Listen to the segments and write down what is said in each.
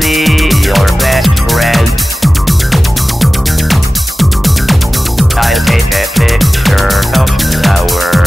be your best friend. I'll take a picture of our.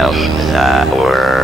Of the uh, world.